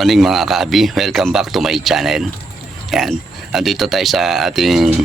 Morning mga kabi. Welcome back to my channel. Yan. Andito tayo sa ating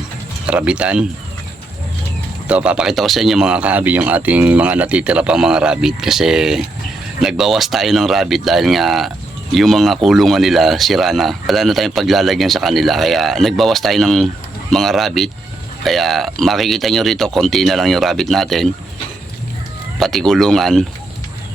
rabitan. Ito, papakita ko sa inyo mga kabi yung ating mga natitira pang mga rabbit kasi nagbawas tayo ng rabbit dahil nga yung mga kulungan nila sira na. Wala na tayong paglalagyan sa kanila kaya nagbawas tayo ng mga rabbit. Kaya makikita nyo rito konti na lang yung rabbit natin. Pati kulungan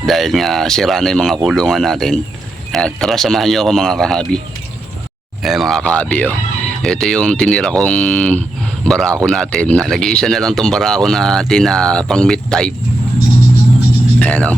dahil nga sira na yung mga kulungan natin. At tara samahan nyo ako mga kahabi. Eh mga kahabi oh. Ito yung tinira kong barako natin. Na- Nag-iisa na lang tong barako natin na pang meat type. Ayan oh.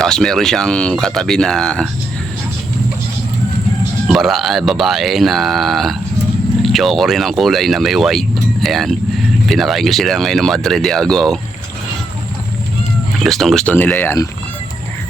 Tapos meron siyang katabi na bara, ah, babae na choco rin ang kulay na may white. Ayan. Pinakain ko sila ngayon ng Madre de oh. Gustong gusto nila yan.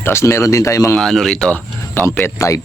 Tapos meron din tayong mga ano rito, pang pet type.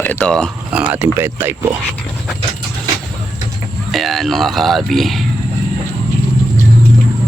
Ito, ang ating pet type po. Ayan mga kahabi.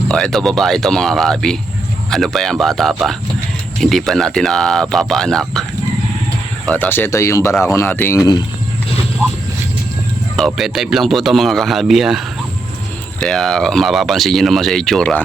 O ito babae ito mga kahabi. Ano pa yan, bata pa. Hindi pa natin napapaanak. O tapos ito yung barako nating o, pet type lang po ito mga kahabi ha. Kaya mapapansin nyo naman sa itsura,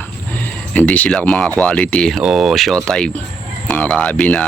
hindi sila mga quality o show type mga kahabi na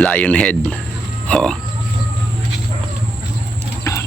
lion head oh.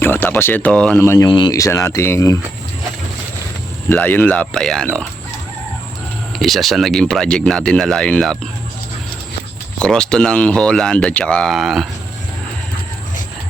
oh tapos ito naman yung isa nating lion lap ayan oh. isa sa naging project natin na lion lap cross to ng Holland at saka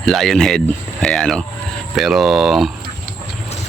lion head ayan oh. pero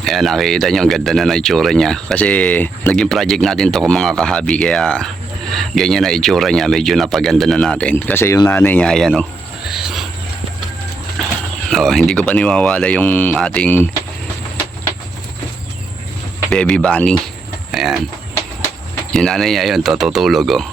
Ayan, nakikita nyo, ang ganda na na itsura niya. Kasi, naging project natin to kung mga kahabi, kaya ganyan na itsura niya, medyo napaganda na natin. Kasi yung nanay niya, ayan oh. Oh, hindi ko pa niwawala yung ating baby bunny. Ayan. Yung nanay niya, yun, tutulog oh.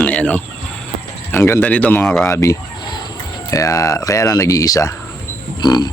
Ayan oh. Ang ganda nito mga kahabi. Kaya, kaya lang nag-iisa. Hmm.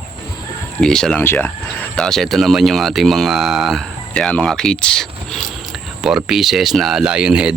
Isa lang siya. Tapos ito naman yung ating mga yan, mga kits. 4 pieces na lion head.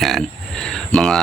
Yan. Mga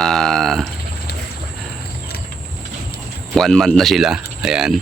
1 month na sila. Ayan.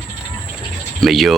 Medyo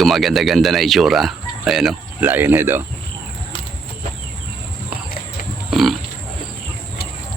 gumaganda-ganda na itsura. Ayan o, lion head o. Hmm.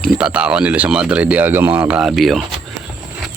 Ang tatakaw nila sa Madre de mga kabi o.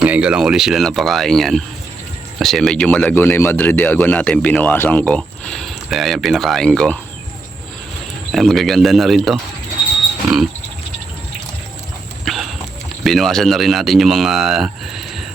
Ngayon ko lang uli sila napakain yan. Kasi medyo malago na yung Madre de natin, binawasan ko. Kaya yan pinakain ko. Ay, magaganda na rin to. Hmm. Binawasan na rin natin yung mga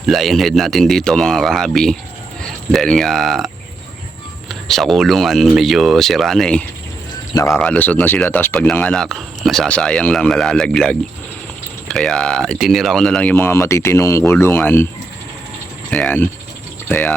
lion head natin dito mga kahabi. Dahil nga sa kulungan medyo sira na eh. Nakakalusot na sila tapos pag nanganak, nasasayang lang, nalalaglag. Kaya itinira ko na lang yung mga matitinong kulungan. Ayan. Kaya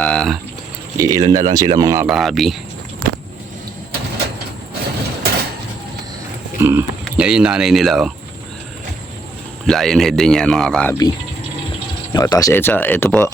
iilan na lang sila mga kahabi. Hmm. Ngayon nanay nila oh. Lion head din yan mga kahabi. O, tapos ito, ito po,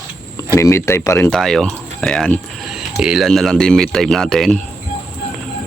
may mid type pa rin tayo. Ayan. Ilan na lang din mid type natin.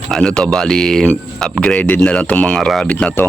Ano to, bali upgraded na lang tong mga rabbit na to.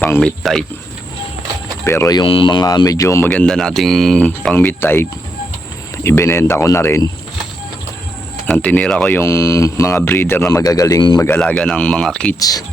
Pang mid type. Pero yung mga medyo maganda nating pang mid type, ibinenta ko na rin. Ang tinira ko yung mga breeder na magagaling mag-alaga ng mga kits.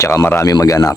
Tsaka marami mag-anak.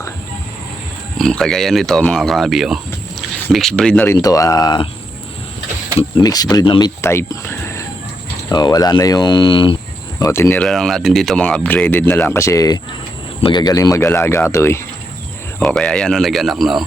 Mm, Kagaya nito mga kabi oh. Mixed breed na rin to. ah mixed breed na meat type. Oh, wala na yung oh, tinira lang natin dito mga upgraded na lang kasi magagaling mag-alaga to eh. O kaya yan oh, nag-anak na oh.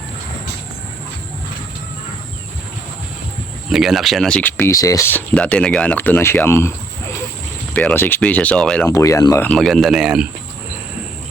Naganak siya ng 6 pieces. Dati naganak to ng siyam. Pero 6 pieces okay lang po yan. Ma- Maganda na yan.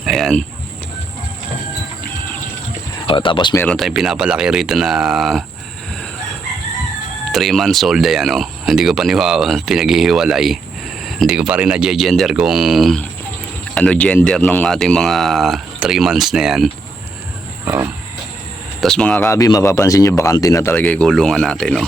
Ayan. O, tapos meron tayong pinapalaki rito na 3 months old ayan o. Hindi ko pa niwa pinaghihiwalay. Hindi ko pa rin na-gender kung ano gender ng ating mga 3 months na yan. O. Tapos mga kabi, mapapansin nyo, bakante na talaga yung kulungan natin. No?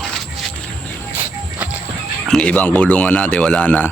Ang ibang kulungan natin, wala na.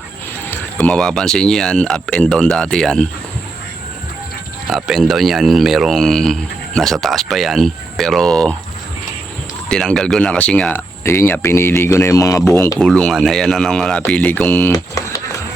Kung mapapansin nyo yan, up and down dati yan. Up and down yan, merong Nasa taas pa yan. Pero tinanggal ko na kasi nga, yun nga, pinili ko na yung mga buong kulungan. Ayan na nang napili kong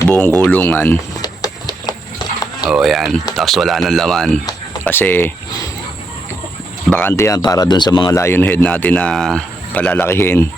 buong kulungan. O, yan. Tapos wala nang laman. Kasi, bakante yan para dun sa mga lion head natin na palalakihin.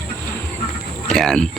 Yan.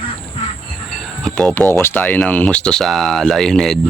Magpo-focus tayo ng husto sa lion head.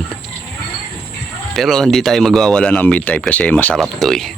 Pero hindi tayo magwawala ng meat type kasi masarap to eh.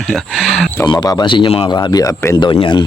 mapapansin nyo mga kahabi, up and down yan.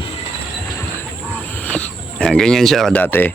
Yan, ganyan siya dati.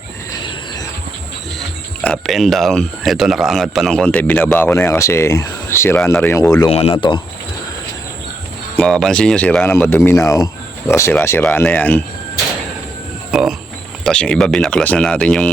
Up and down. Ito nakaangat pa ng konti. Binaba ko na yan kasi sira na rin yung kulungan na to. Mapapansin nyo, sira na, madumi na oh. So, sira-sira na yan. Oh. Tapos yung iba, binaklas na natin yung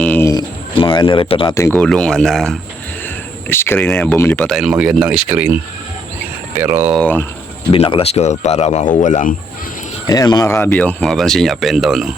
mga nirepair natin kulungan na screen na yan. Bumili pa tayo ng magandang screen. Pero binaklas ko para makuha lang. Ayan mga kabyo, mapapansin niyo up and down. Oh.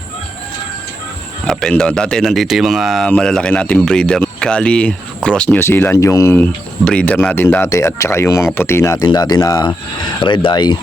Up and down. Dati nandito yung mga malalaki nating breeder. Kali, Cross New Zealand yung breeder natin dati at saka yung mga puti natin dati na red eye.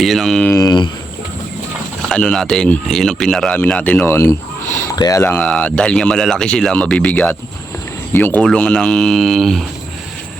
Yun ang ano natin, yun ang pinarami natin noon. Kaya lang, ah, dahil nga malalaki sila, mabibigat, yung kulong ng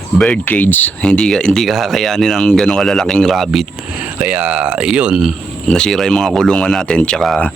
bird cage, hindi hindi ka kakayanin ng ganong kalalaking rabbit. Kaya, yun, nasira yung mga kulungan natin, tsaka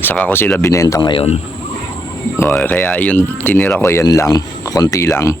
saka ko sila binenta ngayon. O, kaya yun, tinira ko yan lang, konti lang.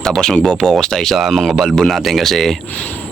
Tapos magpo-focus tayo sa mga balbo natin kasi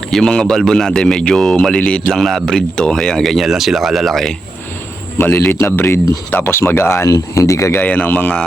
yung mga balbo natin medyo maliliit lang na breed to. Kaya ganyan lang sila kalalaki. Maliliit na breed, tapos magaan, hindi kagaya ng mga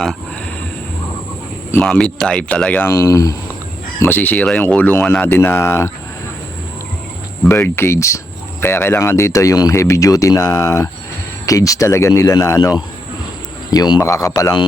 mga meat type talagang masisira yung kulungan natin na bird cage. Kaya kailangan dito yung heavy duty na cage talaga nila na ano, yung makakapalang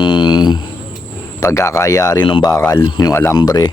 pagkakayari ng bakal, yung alambre.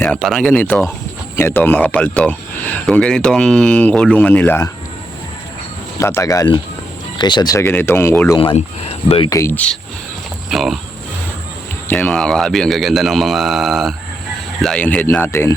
Yan, parang ganito. Ito, makapal to. Kung ganito ang kulungan nila, tatagal. Kaysa sa ganitong kulungan, bird cage. Oh. Yan mga kahabi, ang gaganda ng mga lion head natin.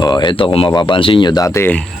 Oh, ito kung mapapansin nyo, dati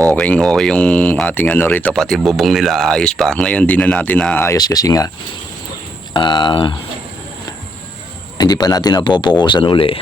okay okay yung ating ano rito, pati bubong nila ayos pa. Ngayon di na natin naayos kasi nga ah hindi pa natin napopokusan uli.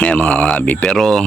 Ayan mga kahabi. Pero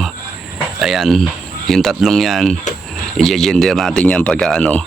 ayan, yung tatlong yan, i-gender natin yan pagka ano,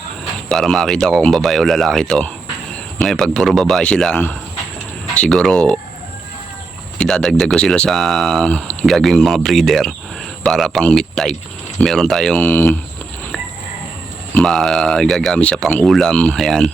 para makita ko kung babae o lalaki to. Ngayon pag puro babae sila, siguro idadagdag ko sila sa gagawing mga breeder para pang meat type. Meron tayong magagamit sa pang ulam, ayan.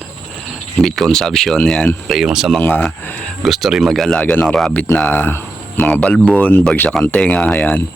Meat consumption, ayan. Yung sa mga gusto rin mag-alaga ng rabbit na mga balbon, bagsak ang tenga, ayan.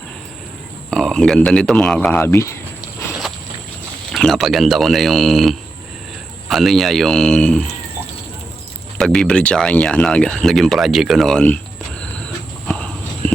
Oh, ang ganda nito mga kahabi. Napaganda ko na yung ano niya, yung pagbibreed sa kanya na naging project ko noon.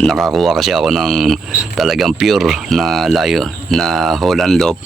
Nakakuha kasi ako ng talagang pure na layo na Holland Loop.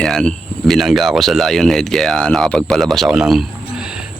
Yan binangga ako sa Lionhead kaya nakapagpalabas ako ng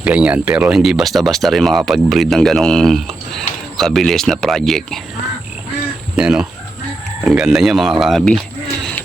ganyan. Pero hindi basta-basta rin makapag-breed ng ganong kabilis na project. Yan o ang ganda niya mga kabi.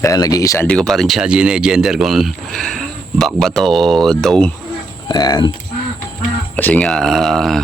Kaya nag-iisa hindi ko pa rin siya gender kung back ba to o doe. Ayan kasi nga ah,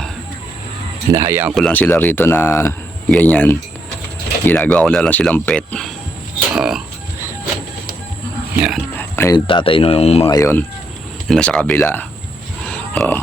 hinahayaan ko lang sila rito na ganyan. Ginagawa ko na lang silang pet. Oh. yan. Ay tatay no yung mga yon nasa kabila. Oh.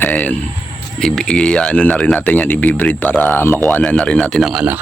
ayun i- i- ano na rin natin yan ibibreed para makuha na, na rin natin ang anak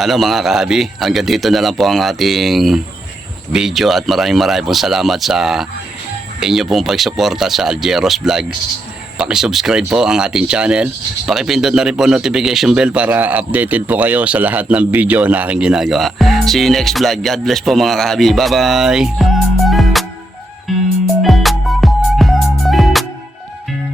Paano mga kahabi? Hanggang dito na lang po ang ating video at maraming maraming pong salamat sa inyo pong pagsuporta sa Aljeros Vlogs. Paki-subscribe po ang ating channel. Pakipindot na rin po notification bell para updated po kayo sa lahat ng video na aking ginagawa. See you next vlog. God bless po mga kahabi. Bye-bye!